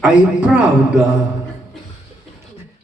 А й правда,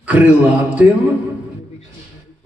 крилатим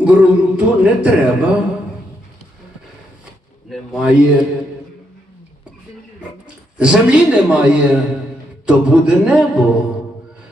ґрунту не треба. Немає. Землі немає, то буде небо.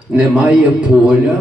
Немає поля,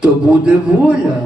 то буде воля.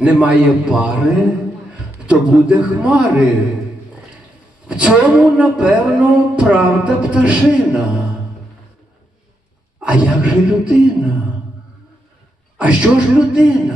Немає пари, то буде хмари. В цьому, напевно, правда пташина. А як же людина? А що ж людина?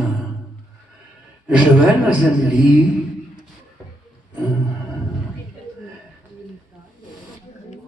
Живе на землі,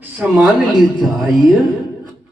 сама не літає,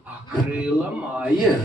а крила має,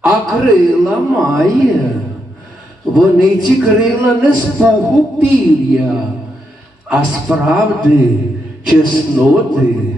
а крила має. Вони ці крила не з пуху пір'я, а з правди, чесноти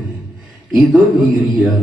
і довір'я.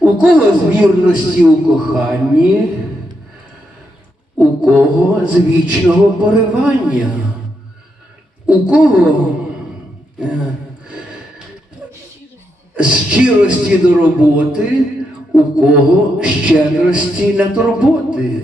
У кого з вірності у коханні, у кого з вічного поривання, у кого е, з щирості до роботи, у кого щедрості на турботи,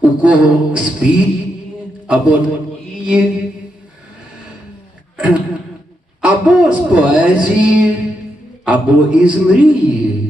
у кого спільні або надії, або з поезії, або із мрії.